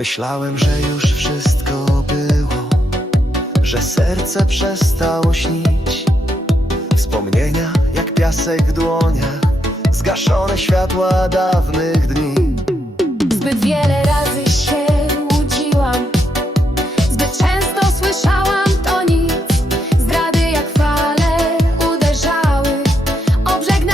Myślałem, że już wszystko było, że serce przestało śnić. Wspomnienia jak piasek w dłoniach, zgaszone światła dawnych dni. Zbyt wiele razy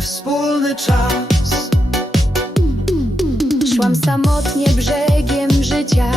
wspólny czas. Szłam samotnie brzegiem życia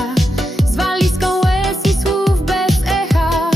Z walizką łez i słów bez echa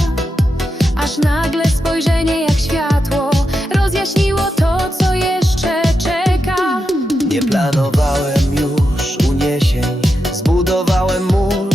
Aż nagle spojrzenie jak światło Rozjaśniło to, co jeszcze czeka Nie planowałem już uniesień. Zbudowałem mur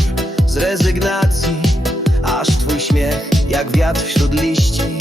z rezygnacji. Aż twój śmiech jak wiatr wśród liści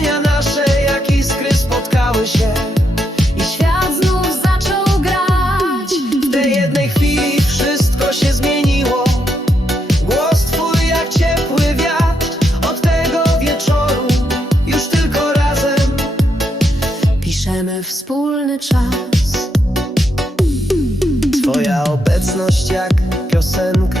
jak piosenka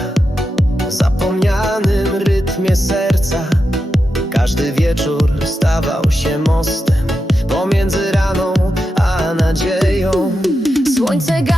W zapomnianym rytmie serca. Każdy wieczór stawał się mostem Pomiędzy raną a nadzieją. Słońce gasło,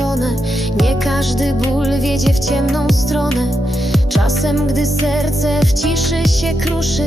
stracone Nie każdy ból wiedzie w ciemną stronę. Czasem gdy serce w ciszy się kruszy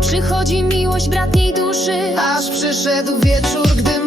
Przychodzi miłość bratniej duszy. Aż przyszedł wieczór, gdy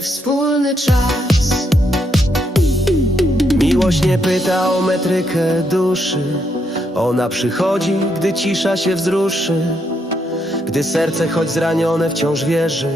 Wspólny czas. Miłość nie pyta o metrykę duszy. Ona przychodzi, gdy cisza się wzruszy. Gdy serce choć zranione wciąż wierzy.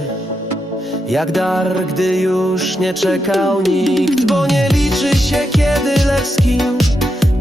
Jak dar, gdy już nie czekał nikt Bo nie liczy się kiedy lecz z kim.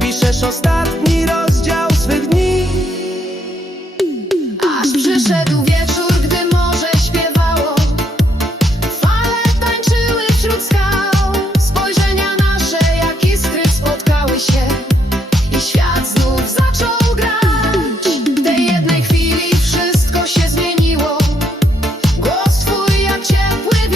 Piszesz ostatni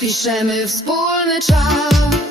Piszemy wspólny czas.